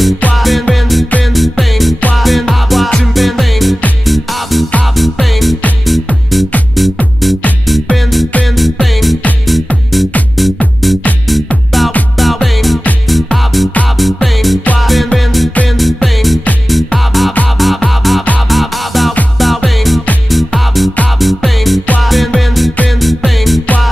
quatro.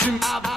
I've been,